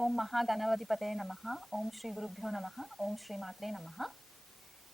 ఓం మహాగణవధిపతే నమ. ఓం శ్రీ గురుభ్యో నమ. ఓం శ్రీ మాత్రే నమ.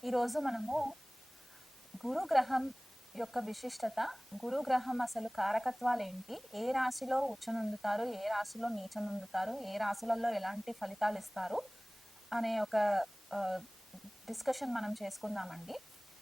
ఈరోజు మనము గురుగ్రహం యొక్క విశిష్టత గురుగ్రహం అసలు కారకత్వాలు ఏంటి ఏ రాశిలో ఉచ్చనుందుతారు ఏ రాశిలో నీచనుందుతారు ఏ రాశులలో ఎలాంటి ఫలితాలు ఇస్తారు అనే ఒక డిస్కషన్ మనం చేసుకుందామండి.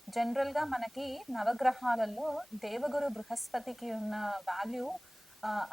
జనరల్గా మనకి నవగ్రహాలలో దేవగురు బృహస్పతికి ఉన్న వాల్యూ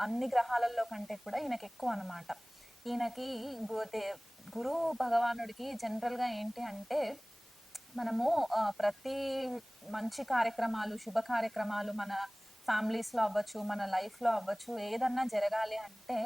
అన్ని గ్రహాలలో కంటే కూడా ఈయనకు ఎక్కువ అనమాట ఈయనకి గురు భగవానుడికి జనరల్గా ఏంటి అంటే మనము ప్రతి మంచి కార్యక్రమాలు శుభ కార్యక్రమాలు మన ఫ్యామిలీస్లో అవ్వచ్చు మన లైఫ్లో అవ్వచ్చు ఏదన్నా జరగాలి అంటే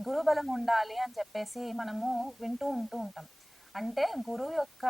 గురుబలం ఉండాలి అని చెప్పేసి మనము వింటూ ఉంటూ ఉంటాం. అంటే గురువు యొక్క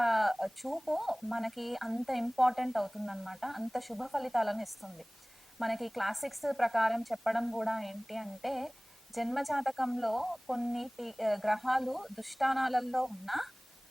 చూపు మనకి అంత ఇంపార్టెంట్ అవుతుందన్నమాట. అంత శుభ ఫలితాలను ఇస్తుంది. మనకి క్లాసిక్స్ ప్రకారం చెప్పడం కూడా ఏంటి అంటే జన్మజాతకంలో కొన్ని గ్రహాలు దుష్టానాలలో ఉన్నా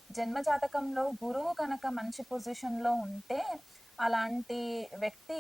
జన్మజాతకంలో గురువు కనుక మంచి పొజిషన్లో ఉంటే అలాంటి వ్యక్తి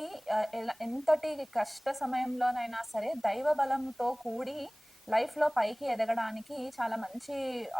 ఎంతటి కష్ట సమయంలోనైనా సరే దైవ బలంతో కూడి లైఫ్లో పైకి ఎదగడానికి చాలా మంచి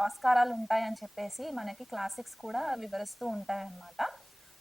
ఆస్కారాలు ఉంటాయని చెప్పేసి మనకి క్లాసిక్స్ కూడా వివరిస్తూ ఉంటాయన్నమాట.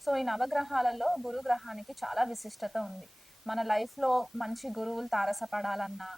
సో ఈ నవగ్రహాలలో గురుగ్రహానికి చాలా విశిష్టత ఉంది. మన లైఫ్లో మంచి గురువులు తారసపడాలన్నా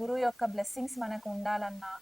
గురువు యొక్క బ్లెస్సింగ్స్ మనకు ఉండాలన్నా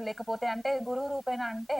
లేకపోతే అంటే గురువు రూపేణ అంటే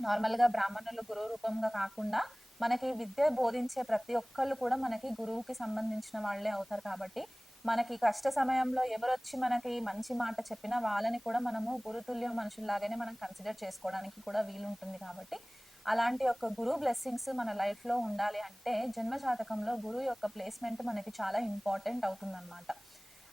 నార్మల్గా బ్రాహ్మణులు గురువు రూపంగా కాకుండా మనకి విద్య బోధించే ప్రతి ఒక్కళ్ళు కూడా మనకి గురువుకి సంబంధించిన వాళ్ళే అవుతారు కాబట్టి మనకి కష్ట సమయంలో ఎవరొచ్చి మనకి మంచి మాట చెప్పినా వాళ్ళని కూడా మనము గురుతుల్య మనుషుల్లాగానే మనం కన్సిడర్ చేసుకోవడానికి కూడా వీలుంటుంది కాబట్టి అలాంటి ఒక గురువు బ్లెస్సింగ్స్ మన లైఫ్లో ఉండాలి అంటే జన్మ జాతకంలో గురువు యొక్క ప్లేస్మెంట్ మనకి చాలా ఇంపార్టెంట్ అవుతుందన్నమాట.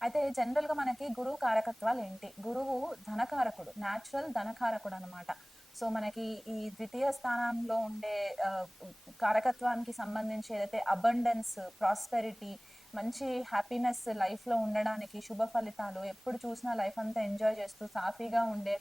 అయితే జనరల్గా మనకి గురువు కారకత్వాలు ఏంటి? గురువు ధనకారకుడు న్యాచురల్ ధనకారకుడు అనమాట సో మనకి ఈ ద్వితీయ స్థానంలో ఉండే కారకత్వానికి సంబంధించి ఏదైతే అబండెన్స్ ప్రాస్పెరిటీ మంచి హ్యాపీనెస్ లైఫ్లో ఉండడానికి శుభ ఫలితాలు ఎప్పుడు చూసినా లైఫ్ అంతా ఎంజాయ్ చేస్తూ సాఫీగా ఉండే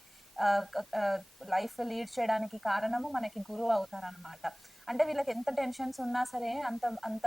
లైఫ్ లీడ్ చేయడానికి కారణము మనకి గురువు అవుతారనమాట అంటే వీళ్ళకి ఎంత టెన్షన్స్ ఉన్నా సరే అంత అంత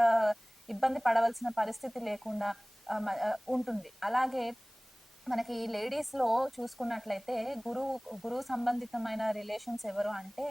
ఇబ్బంది పడవలసిన పరిస్థితి లేకుండా ఉంటుంది. అలాగే మనకి లేడీస్లో చూసుకున్నట్లయితే గురువు గురువు సంబంధితమైన రిలేషన్స్ ఎవరు అంటే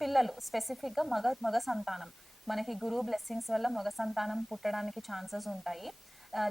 పిల్లలు స్పెసిఫిక్గా మగ మగ సంతానం. మనకి గురువు బ్లెస్సింగ్స్ వల్ల మగ సంతానం పుట్టడానికి ఛాన్సెస్ ఉంటాయి.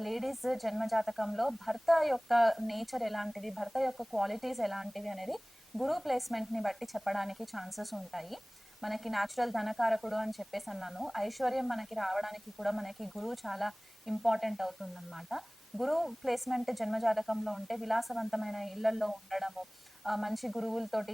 లేడీస్ జన్మజాతకంలో భర్త యొక్క నేచర్ ఎలాంటిది భర్త యొక్క క్వాలిటీస్ ఎలాంటివి అనేది గురువు ప్లేస్మెంట్ని బట్టి చెప్పడానికి ఛాన్సెస్ ఉంటాయి. మనకి న్యాచురల్ ధనకారకుడు అని చెప్పేసి అన్నాను. ఐశ్వర్యం మనకి రావడానికి కూడా మనకి గురువు చాలా ఇంపార్టెంట్ అవుతుందన్నమాట. గురువు ప్లేస్మెంట్ జన్మజాతకంలో ఉంటే విలాసవంతమైన ఇళ్ళలో ఉండడము మంచి గురువులతోటి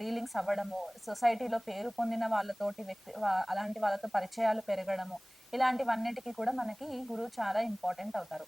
డీలింగ్స్ అవ్వడము సొసైటీలో పేరు పొందిన వాళ్ళతోటి వ్యక్తి అలాంటి వాళ్ళతో పరిచయాలు పెరగడము ఇలాంటివన్నిటికీ కూడా మనకి గురువు చాలా ఇంపార్టెంట్ అవుతారు.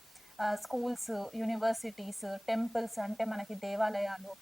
స్కూల్స్ యూనివర్సిటీస్ టెంపుల్స్ అంటే మనకి దేవాలయాలు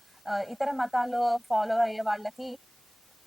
ఇతర మతాల్లో ఫాలో అయ్యే వాళ్ళకి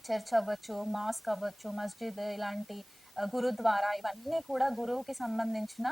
చర్చ్ అవ్వచ్చు మాస్క్ అవ్వచ్చు మస్జిద్ ఇలాంటి గురుద్వారా ఇవన్నీ కూడా గురువుకి సంబంధించిన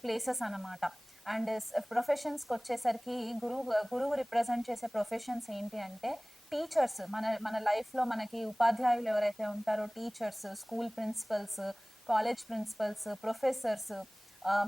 ప్లేసెస్ అనమాట అండ్ ప్రొఫెషన్స్కి వచ్చేసరికి గురువు గురువు రిప్రజెంట్ చేసే ప్రొఫెషన్స్ ఏంటి అంటే టీచర్స్ మన మన లైఫ్లో మనకి ఉపాధ్యాయులు ఎవరైతే ఉంటారో teachers school principals college principals professors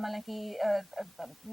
మనకి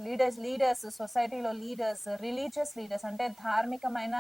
లీడర్స్ లీడర్స్ సొసైటీలో లీడర్స్ రిలీజియస్ లీడర్స్ అంటే ధార్మికమైన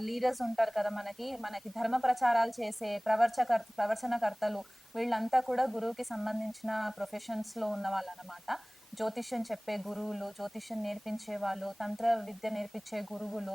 లీడర్స్ ఉంటారు కదా మనకి. మనకి ధర్మ ప్రచారాలు చేసే ప్రవర్చకర్త ప్రవచనకర్తలు వీళ్ళంతా కూడా గురువుకి సంబంధించిన ప్రొఫెషన్స్లో ఉన్న వాళ్ళు అనమాట జ్యోతిష్యం చెప్పే గురువులు జ్యోతిష్యం నేర్పించే వాళ్ళు తంత్ర విద్య నేర్పించే గురువులు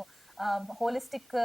హోలిస్టిక్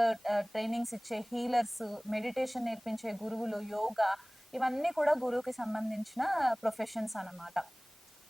ట్రైనింగ్స్ ఇచ్చే హీలర్స్ మెడిటేషన్ నేర్పించే గురువులు యోగా ఇవన్నీ కూడా గురువుకి సంబంధించిన ప్రొఫెషన్స్ అనమాట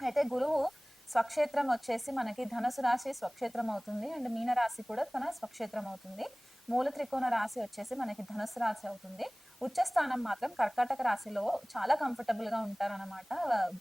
అయితే గురువు స్వక్షేత్రం వచ్చేసి మనకి ధనుసు రాశి స్వక్షేత్రం అవుతుంది. అండ్ మీన రాశి కూడా తన స్వక్షేత్రం అవుతుంది. మూల త్రికోణ రాశి వచ్చేసి మనకి ధనుసు రాశి అవుతుంది. ఉచ్చస్థానం మాత్రం కర్కాటక రాశిలో చాలా కంఫర్టబుల్గా ఉంటారనమాట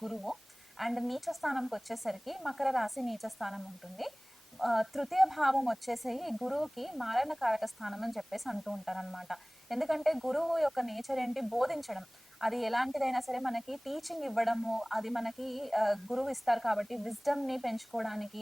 గురువు. అండ్ నీచ స్థానంకి వచ్చేసరికి మకర రాశి నీచ స్థానం ఉంటుంది. తృతీయ భావం వచ్చేసి గురువుకి మారణకారక స్థానం అని చెప్పేసి అంటూ ఉంటారనమాట ఎందుకంటే గురువు యొక్క నేచర్ ఏంటి? బోధించడం. అది ఎలాంటిదైనా సరే మనకి టీచింగ్ ఇవ్వడము అది మనకి గురువు ఇస్తారు కాబట్టి విజ్డమ్ని పెంచుకోవడానికి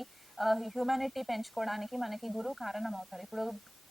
హ్యూమానిటీ పెంచుకోవడానికి మనకి గురువు కారణం అవుతారు ఇప్పుడు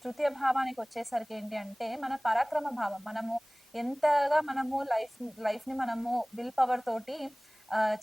తృతీయ భావానికి వచ్చేసరికి ఏంటి అంటే మన పరాక్రమ భావం. మనము ఎంతగా మనము లైఫ్ లైఫ్ని మనము విల్ పవర్ తోటి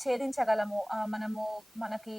ఛేదించగలము మనము మనకి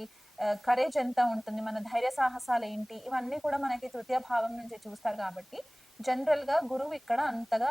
కరేజ్ ఎంత ఉంటుంది మన ధైర్య సాహసాలు ఏంటి ఇవన్నీ కూడా మనకి తృతీయ భావం నుంచి చూస్తారు కాబట్టి జనరల్గా గురువు ఇక్కడ అంతగా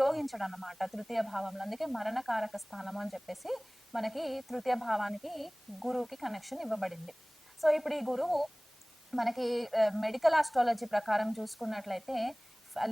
యోగించడం అనమాట తృతీయ భావంలో. అందుకే మరణకారక స్థానం అని చెప్పేసి మనకి తృతీయ భావానికి గురువుకి కనెక్షన్ ఇవ్వబడింది. సో ఇప్పుడు ఈ గురువు మనకి మెడికల్ ఆస్ట్రాలజీ ప్రకారం చూసుకున్నట్లయితే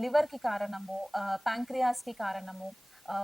లివర్కి కారణము ప్యాంక్రియాస్కి కారణము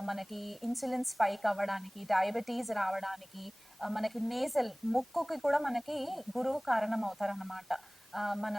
మనకి ఇన్సులిన్ స్పైక్ అవ్వడానికి డయాబెటీస్ రావడానికి మనకి నేజల్ ముక్కుకి కూడా మనకి గురువు కారణం అవుతారనమాట మన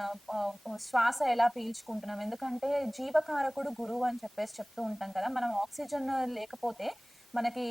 శ్వాస ఎలా పీల్చుకుంటున్నాం? ఎందుకంటే జీవకారకుడు గురువు అని చెప్పేసి చెప్తూ ఉంటాం కదా మనం ఆక్సిజన్ లేకపోతే మనకి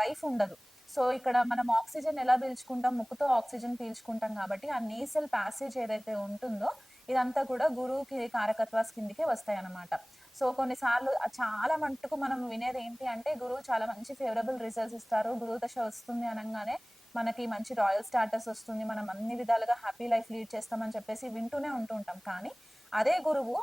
లైఫ్ ఉండదు. సో ఇక్కడ మనం ఆక్సిజన్ ఎలా పీల్చుకుంటాం? ముక్కుతో ఆక్సిజన్ పీల్చుకుంటాం కాబట్టి ఆ నేసల్ ప్యాసేజ్ ఏదైతే ఉంటుందో ఇదంతా కూడా గురువుకి కారకత్వాస్ కిందికే వస్తాయి అన్నమాట సో కొన్నిసార్లు చాలా మట్టుకు మనం వినేది ఏంటి అంటే గురువు చాలా మంచి ఫేవరబుల్ రిజల్ట్స్ ఇస్తారు గురువు దశ వస్తుంది అనగానే మనకి మంచి రాయల్ స్టాటస్ వస్తుంది మనం అన్ని విధాలుగా హ్యాపీ లైఫ్ లీడ్ చేస్తామని చెప్పేసి వింటూనే ఉంటూ ఉంటాం కానీ అదే గురువు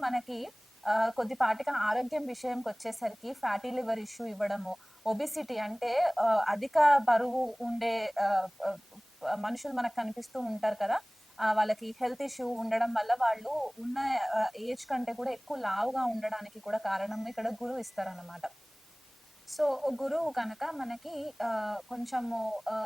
మనకి కొద్దిపాటిగా ఆరోగ్యం విషయంకి వచ్చేసరికి ఫ్యాటీ లివర్ ఇష్యూ ఇవ్వడము ఒబిసిటీ అంటే అధిక బరువు ఉండే మనుషులు మనకు కనిపిస్తూ ఉంటారు కదా వాళ్ళకి హెల్త్ ఇష్యూ ఉండడం వల్ల వాళ్ళు ఉన్న ఏజ్ కంటే కూడా ఎక్కువ లావుగా ఉండడానికి కూడా కారణం ఇక్కడ గురువు ఇస్తారన్నమాట. సో గురువు కనుక మనకి కొంచెము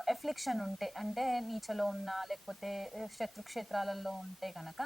ఎఫ్లిక్షన్ ఉంటే అంటే నీచలో ఉన్న లేకపోతే శత్రుక్షేత్రాలలో ఉంటే కనుక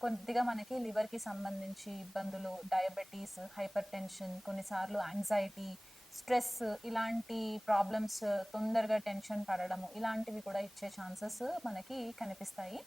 కొద్దిగా మనకి లివర్కి సంబంధించి ఇబ్బందులు డయాబెటీస్ హైపర్ టెన్షన్ కొన్నిసార్లు యాంగ్జైటీ స్ట్రెస్ ఇలాంటి ప్రాబ్లమ్స్ తొందరగా టెన్షన్ పడడము ఇలాంటివి కూడా ఇచ్చే ఛాన్సెస్ మనకి కనిపిస్తాయి.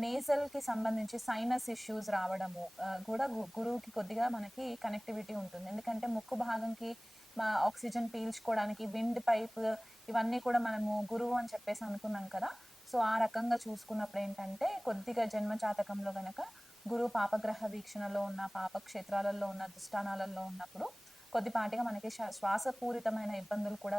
నేజల్కి సంబంధించి సైనస్ ఇష్యూస్ రావడము కూడా గు- గురువుకి కొద్దిగా మనకి కనెక్టివిటీ ఉంటుంది. ఎందుకంటే ముక్కు భాగంకి మా ఆక్సిజన్ పీల్చుకోవడానికి విండ్ పైప్ ఇవన్నీ కూడా మనము గురువు అని చెప్పేసి అనుకున్నాం కదా. సో ఆ రకంగా చూసుకున్నప్పుడు ఏంటంటే కొద్దిగా జన్మ జాతకంలో గనక గురువు పాపగ్రహ వీక్షణలో ఉన్న పాప క్షేత్రాలలో ఉన్న దుష్టానాలలో ఉన్నప్పుడు కొద్దిపాటిగా మనకి శ్వా- శ్వాసపూరితమైన ఇబ్బందులు కూడా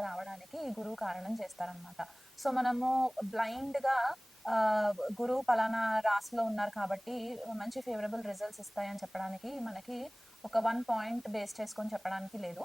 రావడానికి ఈ గురువు కారణం చేస్తారనమాట సో మనము బ్లైండ్గా గురువు పలానా రాశిలో ఉన్నారు కాబట్టి మంచి ఫేవరబుల్ రిజల్ట్స్ ఇస్తాయని చెప్పడానికి మనకి ఒక వన్ పాయింట్ బేస్ చేసుకొని చెప్పడానికి లేదు.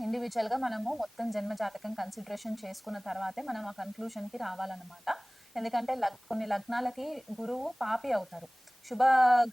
ఇండివిజువల్గా మనము మొత్తం జన్మ జాతకం కన్సిడరేషన్ చేసుకున్న తర్వాతే మనం ఆ కన్క్లూషన్కి రావాలన్నమాట. ఎందుకంటే లగ్- కొన్ని లగ్నాలకి గురువు పాపి అవుతారు. శుభ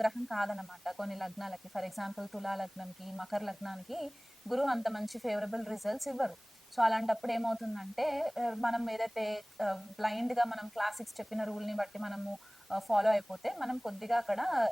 గ్రహం కాదనమాట కొన్ని లగ్నాలకి. ఫర్ ఎగ్జాంపుల్ తులా లగ్నంకి మకర లగ్నానికి గురువు అంత మంచి ఫేవరబుల్ రిజల్ట్స్ ఇవ్వరు. సో అలాంటప్పుడు ఏమవుతుందంటే మనం ఏదైతే బ్లైండ్గా మనం క్లాసిక్స్ చెప్పిన రూల్ని బట్టి మనము ఫాలో అయిపోతే మనం కొద్దిగా అక్కడ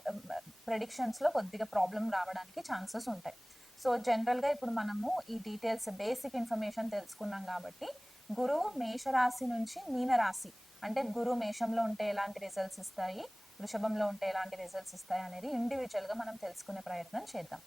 ప్రెడిక్షన్స్లో కొద్దిగా ప్రాబ్లం రావడానికి ఛాన్సెస్ ఉంటాయి. సో జనరల్గా ఇప్పుడు మనము ఈ డీటెయిల్స్ బేసిక్ ఇన్ఫర్మేషన్ తెలుసుకున్నాం కాబట్టి గురువు మేషరాశి నుంచి మీనరాశి అంటే గురువు మేషంలో ఉంటే ఎలాంటి రిజల్ట్స్ ఇస్తాయి వృషభంలో ఉంటే ఎలాంటి రిజల్ట్స్ ఇస్తాయి అనేది ఇండివిజువల్గా మనం తెలుసుకునే ప్రయత్నం చేద్దాం.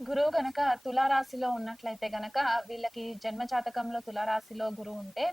గురువు గనక తులారాశిలో ఉన్నట్లయితే గనక వీళ్ళకి జన్మ జాతకంలో తులారాశిలో గురువు ఉంటే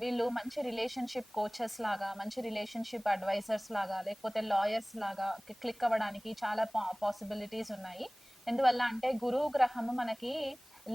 వీళ్ళు మంచి రిలేషన్షిప్ కోచెస్ లాగా మంచి రిలేషన్షిప్ అడ్వైజర్స్ లాగా లేకపోతే లాయర్స్ లాగా క్లిక్ అవ్వడానికి చాలా పాసిబిలిటీస్ ఉన్నాయి. ఎందువల్ల అంటే గురువు గ్రహము మనకి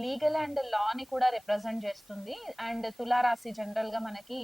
లీగల్ అండ్ లాని కూడా రిప్రజెంట్ చేస్తుంది. అండ్ తులారాశి జనరల్గా మనకి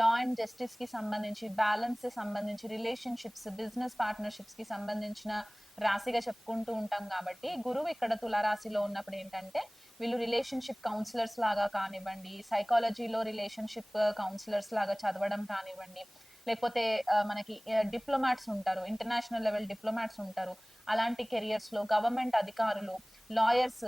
లా అండ్ జస్టిస్కి సంబంధించి బ్యాలెన్స్ సంబంధించి రిలేషన్షిప్స్ బిజినెస్ పార్ట్నర్షిప్స్కి సంబంధించిన రాశిగా చెప్పుకుంటూ ఉంటాం కాబట్టి గురువు ఇక్కడ తులారాశిలో ఉన్నప్పుడు ఏంటంటే వీళ్ళు రిలేషన్షిప్ కౌన్సిలర్స్ లాగా కానివ్వండి సైకాలజీలో రిలేషన్షిప్ కౌన్సిలర్స్ లాగా చదవడం కానివ్వండి లేకపోతే uh, మనకి uh, డిప్లొమాట్స్ ఉంటారు ఇంటర్నేషనల్ లెవెల్ డిప్లొమాట్స్ ఉంటారు. అలాంటి కెరియర్స్లో గవర్నమెంట్ అధికారులు లాయర్స్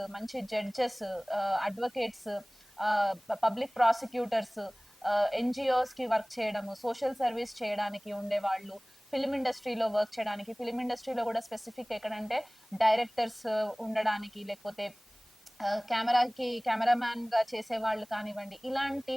మంచి జడ్జెస్ అడ్వకేట్స్ పబ్లిక్ ప్రాసిక్యూటర్స్ ఎన్జిఓస్కి వర్క్ చేయడము సోషల్ సర్వీస్ చేయడానికి ఉండే వాళ్ళు ఫిలిం ఇండస్ట్రీలో వర్క్ చేయడానికి ఫిలిం ఇండస్ట్రీలో కూడా స్పెసిఫిక్ ఎక్కడంటే డైరెక్టర్స్ ఉండడానికి లేకపోతే కెమెరాకి కెమెరామ్యాన్గా చేసే వాళ్ళు కానివ్వండి ఇలాంటి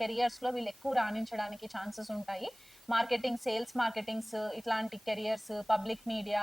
కెరియర్స్లో వీళ్ళు ఎక్కువ రాణించడానికి ఛాన్సెస్ ఉంటాయి. మార్కెటింగ్ సేల్స్ మార్కెటింగ్స్ ఇట్లాంటి కెరియర్స్ పబ్లిక్ మీడియా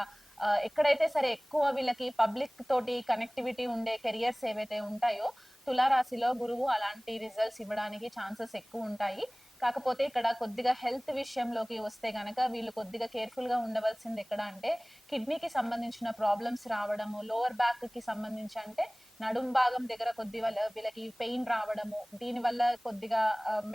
ఎక్కడైతే సరే ఎక్కువ వీళ్ళకి పబ్లిక్ తోటి కనెక్టివిటీ ఉండే కెరియర్స్ ఏవైతే ఉంటాయో తులారాశిలో గురువు అలాంటి రిజల్ట్స్ ఇవ్వడానికి ఛాన్సెస్ ఎక్కువ ఉంటాయి. కాకపోతే ఇక్కడ కొద్దిగా హెల్త్ విషయంలోకి వస్తే గనక వీళ్ళు కొద్దిగా కేర్ఫుల్గా ఉండవలసింది ఎక్కడ అంటే కిడ్నీకి సంబంధించిన ప్రాబ్లమ్స్ రావడము లోవర్ బ్యాక్కి సంబంధించి అంటే నడుం భాగం దగ్గర కొద్ది వల్ల వీళ్ళకి పెయిన్ రావడము దీని వల్ల కొద్దిగా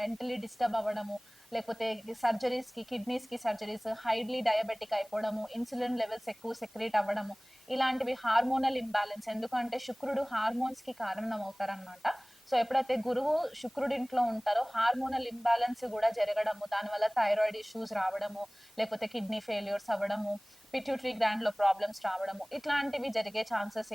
మెంటలీ డిస్టర్బ్ అవ్వడము లేకపోతే సర్జరీస్కి కిడ్నీస్కి సర్జరీస్ హైడ్లీ డయాబెటిక్ అయిపోవడము ఇన్సులిన్ లెవెల్స్ ఎక్కువ సెక్రేట్ అవ్వడము ఇలాంటివి హార్మోనల్ ఇంబ్యాలెన్స్ ఎందుకంటే శుక్రుడు హార్మోన్స్కి కారణం అవుతారనమాట సో ఎప్పుడైతే గురువు శుక్రుడి ఇంట్లో ఉంటారో హార్మోనల్ ఇంబ్యాలెన్స్ కూడా జరగడము దానివల్ల థైరాయిడ్ ఇష్యూస్ రావడము లేకపోతే కిడ్నీ ఫెయిల్యూర్స్ అవ్వడము పిట్యూటరీ గ్రాండ్లో ప్రాబ్లమ్స్ రావడము ఇట్లాంటివి జరిగే ఛాన్సెస్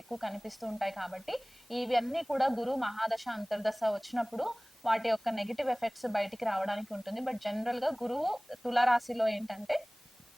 ఎక్కువ కనిపిస్తూ ఉంటాయి కాబట్టి ఇవన్నీ కూడా గురు మహాదశ అంతర్దశ వచ్చినప్పుడు వాటి యొక్క నెగిటివ్ ఎఫెక్ట్స్ బయటికి రావడానికి ఉంటుంది. బట్ జనరల్గా గురువు తులారాశిలో ఏంటంటే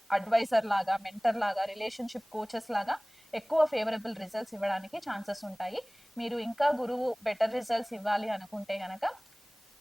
అడ్వైజర్ లాగా మెంటర్ లాగా రిలేషన్షిప్ కోచెస్ లాగా ఎక్కువ ఫేవరబుల్ రిజల్ట్స్ ఇవ్వడానికి ఛాన్సెస్ ఉంటాయి. మీరు ఇంకా గురువు బెటర్ రిజల్ట్స్ ఇవ్వాలి అనుకుంటే గనక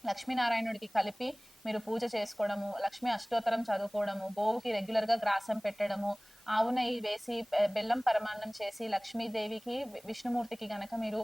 లక్ష్మీనారాయణుడికి కలిపి మీరు పూజ చేసుకోవడము లక్ష్మీ అష్టోత్తరం చదువుకోవడము గోవుకి రెగ్యులర్గా గ్రాసం పెట్టడము ఆవు నెయ్యి వేసి బెల్లం పరమాన్నం చేసి లక్ష్మీదేవికి విష్ణుమూర్తికి గనక మీరు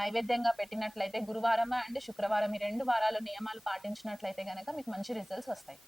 నైవేద్యంగా పెట్టినట్లయితే గురువారం అండ్ శుక్రవారం ఈ రెండు వారాలు నియమాలు పాటించినట్లయితే గనక మీకు మంచి రిజల్ట్స్ వస్తాయి.